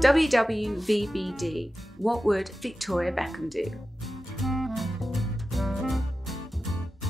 WWVBD. What would Victoria Beckham do?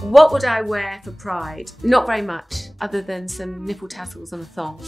What would I wear for Pride? Not very much, other than some nipple tassels and a thong.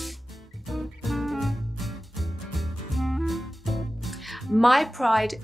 My Pride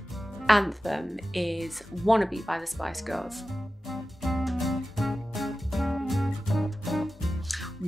anthem is Wannabe by the Spice Girls.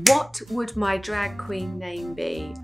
What would my drag queen name be?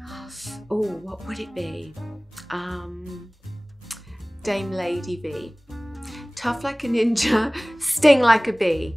Oh, what would it be? Um, Dame Lady V. Tough like a ninja, sting like a bee.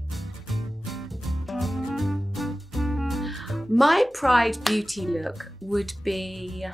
My Pride beauty look would be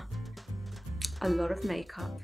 a lot of makeup,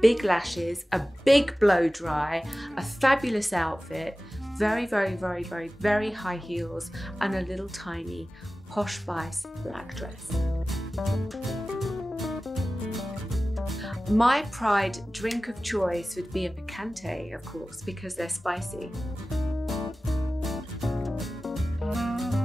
big lashes, a big blow dry, a fabulous outfit, very, very, very, very, very high heels, and a little tiny Posh Spice black dress. My Pride drink of choice would be a picante, of course, because they're spicy.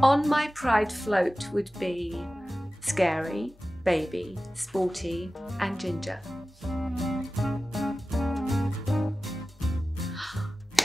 On my Pride float would be Scary, Baby, Sporty, and Ginger.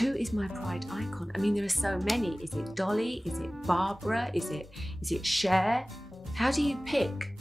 Who is my Pride icon? I mean, there are so many. Is it Dolly? Is it Barbra? Is it is it Cher? How do you pick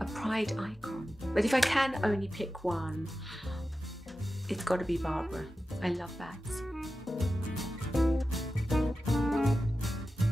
a Pride icon? But if I can only pick one, it's got to be Barbra. I love bags.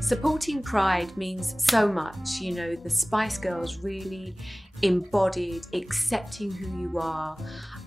Supporting Pride means so much. You know, the Spice Girls really embodied accepting who you are,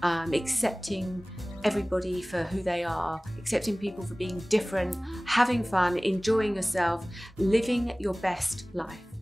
um, accepting everybody for who they are, accepting people for being different, having fun, enjoying yourself, living your best life.